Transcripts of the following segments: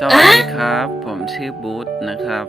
สวัสดีครับ ผมชื่อบูธนะครับ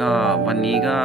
ก็วันนี้ก็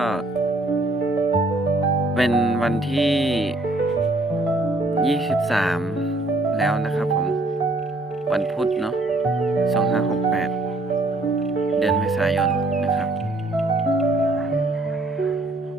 เป็นวันที่ 23 แล้วนะครับผม วันพุธเนาะ2568 เดือนเมษายนนะครับ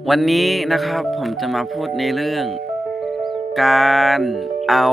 วันนี้นะครับผมจะมาพูดในเรื่อง การเอา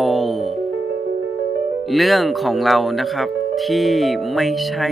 เรื่องของเรานะครับ ที่ไม่ใช่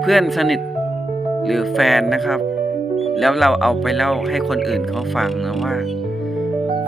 เพื่อนสนิทหรือแฟนนะครับ แล้วเราเอาไปเล่าให้คนอื่นเขาฟังนะว่า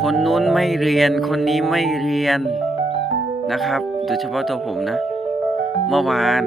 คนนู้นไม่เรียนคนนี้ไม่เรียนนะครับ โดยเฉพาะตัวผมนะ เมื่อวาน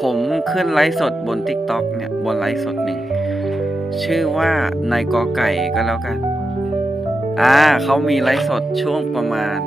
ผมขึ้นไลฟ์สดบน t ิ k t o k เนี่ยบนไลฟ์สดหนึ่งชื่อว่านายกอไก่ก็แล้วกัน อ่าเขามีไลฟ์สดช่วงประมาณ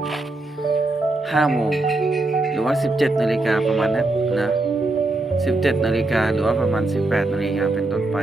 5โมงหรือว่า 17นาฬิกาประมาณนั้นนะ17นาฬิกาหรือว่าประมาณ 18นาฬิกาเป็นต้นไป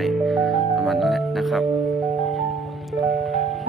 ประมาณนั้นแหละนะครับ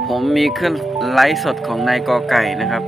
ผมมีขึ้นไลฟ์สดของนายกอไก่นะครับ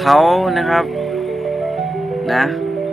เขานะครับนะ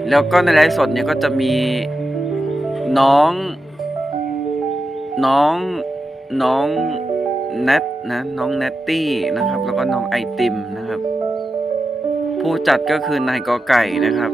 แล้วก็ในไลฟ์สดเนี่ยก็จะมีน้องน้องน้องเนทนะน้องเนตตี้นะครับ แล้วก็น้องไอติมนะครับ ผู้จัดก็คือนายกอไก่นะครับ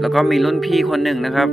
แล้วก็มีรุ่นพี่คนหนึ่งนะครับ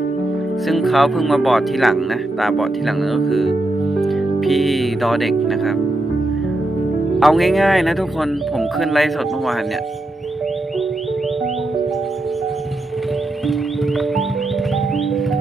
ซึ่งเขาเพิ่งมาบอดที่หลังนะตาบอดที่หลังนั่นก็คือ พี่ดอเด็กนะครับ เอาง่ายๆ นะทุกคนผมขึ้นไลฟ์สดเมื่อวานเนี่ย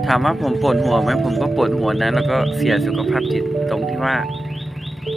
ถามว่าผมปวดหัวไหมผมก็ปวดหัวนะ แล้วก็เสียสุขภาพจิตตรงที่ว่า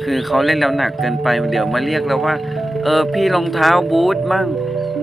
คือเขาเล่นแล้วหนักเกินไปเดี๋ยวมาเรียกแล้วว่า เออพี่รองเท้าบูทมั่ง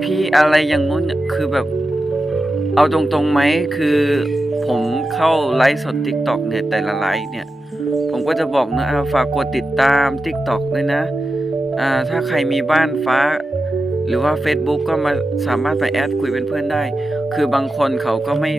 พี่อะไรอย่างงู้นคือแบบ เอาตรงๆไหมคือผมเข้าไลฟ์สด t ิ k t o k เนี่ยแต่ละไลฟ์เนี่ย ผมก็จะบอกนะอาฝากกดติดตาม t ิ k t o k ด้วยนะอ่าถ้าใครมีบ้านฟ้า หรือว่า Facebook ก็มาสามารถไปแอดคุยเป็นเพื่อนได้ คือบางคนเขาก็ไม่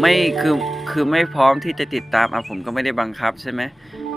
ไม่คือคือไม่พร้อมที่จะติดตามอะผมก็ไม่ได้บังคับใช่ไหม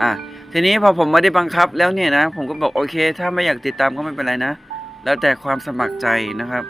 อะทีนี้พอผมไม่ได้บังคับแล้วเนี่ยนะ ผมก็บอกโอเค ถ้าไม่อยากติดตามก็ไม่เป็นไรนะ แล้วแต่ความสมัครใจนะครับ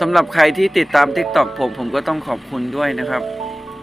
สำหรับใครที่ติดตาม TikTok ผมผมก็ต้องขอบคุณด้วยนะครับ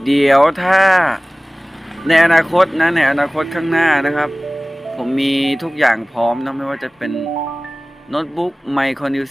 เดี๋ยวถ้าในอนาคตนะในอนาคตข้างหน้านะครับ ผมมีทุกอย่างพร้อมนะไม่ว่าจะเป็นโน้ตบุ๊กไมโครดิว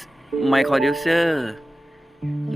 ไมโครดิวเซอร์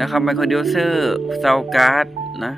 นะครับไมโครดิวเซอร์ซาวการ์ดนะ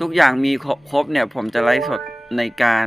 ทุกอย่างมีครบครบเนี่ยผมจะไลฟ์สดในการ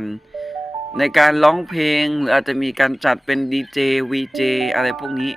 ในการร้องเพลงหรืออาจจะมีการจัดเป็นดีเจวีเจอะไรพวกนี้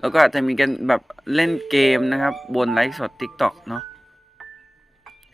แล้วก็อาจจะมีการแบบเล่นเกมนะครับ บนไลฟ์สด TikTok เนาะ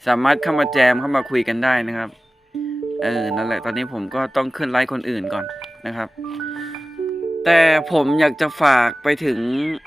สามารถเข้ามาแจมเข้ามาคุยกันได้นะครับ เออ นั่นแหละ ตอนนี้ผมก็ต้องขึ้นไลฟ์คนอื่นก่อนนะครับ แต่ผมอยากจะฝากไปถึง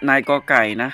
นายกอไก่นะ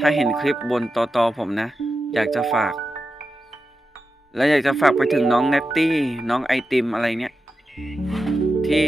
ถ้าเห็นคลิปบนตอตอผมนะ อยากจะฝาก แล้วอยากจะฝากไปถึงน้องเนตตี้ น้องไอติมอะไรเนี่ย ที่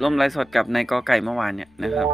ร่วมไลฟ์สดกับนายกอไก่เมื่อวานเนี่ยนะครับ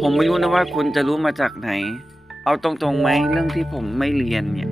ผมไม่รู้นะว่าคุณจะรู้มาจากไหน เอาตรงๆไหมเรื่องที่ผมไม่เรียนเนี่ย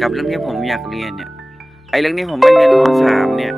กับเรื่องที่ผมอยากเรียนเนี่ย ไอ้เรื่องที่ผมไม่เรียนมสามเนี่ย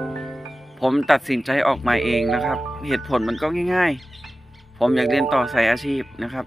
ผมตัดสินใจออกมาเองนะครับ เหตุผลมันก็ง่าย ๆ ผมอยากเรียนต่อสายอาชีพนะครับ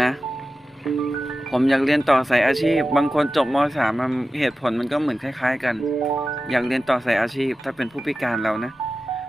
นะ ผมอยากเรียนต่อสายอาชีพ บางคนจบมสามมันเหตุผลมันก็เหมือนคล้ายๆ กัน อยากเรียนต่อสายอาชีพ ถ้าเป็นผู้พิการเรานะ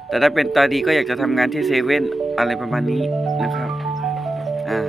แต่ถ้าเป็นตาดีก็อยากจะทำงานที่เซเว่นอะไรประมาณนี้นะครับ อ่า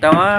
แต่ว่า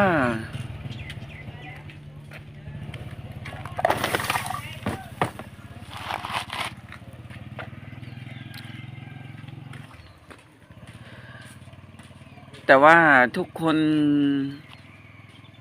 แต่ว่าทุกคน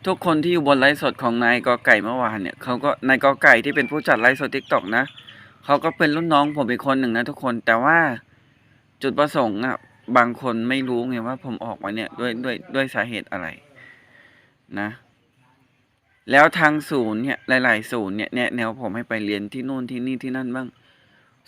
ทุกคนที่อยู่บนไลฟ์สดของนายกอไก่เมื่อวานเนี่ยเขาก็นายกอไก่ที่เป็นผู้จัดไลฟ์สดทิกตอกนะเขาก็เป็นรุ่นน้องผมอีกคนหนึ่งนะทุกคนแต่ว่าจุดประสงค์อะบางคนไม่รู้ไงว่าผมออกมาเนี่ยด้วยด้วยด้วยสาเหตุอะไรนะ แล้วทางศูนย์เนี่ยหลาย ๆ ศูนย์เนี่ยแนะแนวผมให้ไปเรียนที่นู่นที่นี่ที่นั่นบ้าง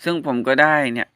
ซึ่งผมก็ได้เนี่ย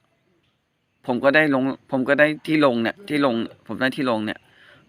ผมก็ได้ลง ผมก็ได้ที่ลงเนี่ยที่ลง ผมได้ที่ลงเนี่ย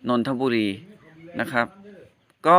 นนทบุรีนะครับ ก็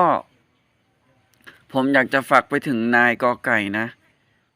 ผมอยากจะฝากไปถึงนายกอไก่นะ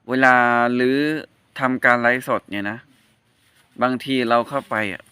เวลาหรือทำการไลฟ์สดเนี่ยนะ บางทีเราเข้าไปอะ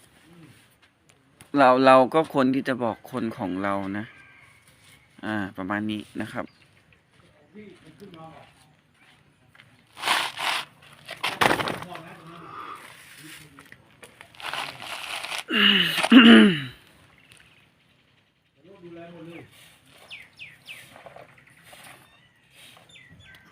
เราเราก็ควรที่จะบอกคนของเรานะ อ่า ประมาณนี้นะครับ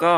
ก็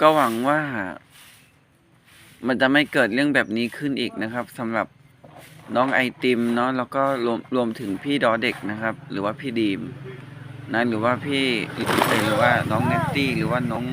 ก็หวังว่า มันจะไม่เกิดเรื่องแบบนี้ขึ้นอีกนะครับสำหรับ น้องไอติมเนาะแล้วก็รวมรวมถึงพี่ดอเด็กนะครับ หรือว่าพี่ดีมนะหรือว่าพี่หรือว่าน้องเนตตี้หรือว่าน้อง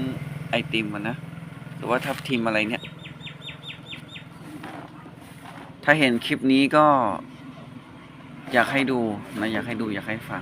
ไอติมอะนะหรือว่าทับทีมอะไรเนี่ย ถ้าเห็นคลิปนี้ก็ อยากให้ดูนะอยากให้ดูอยากให้ฟัง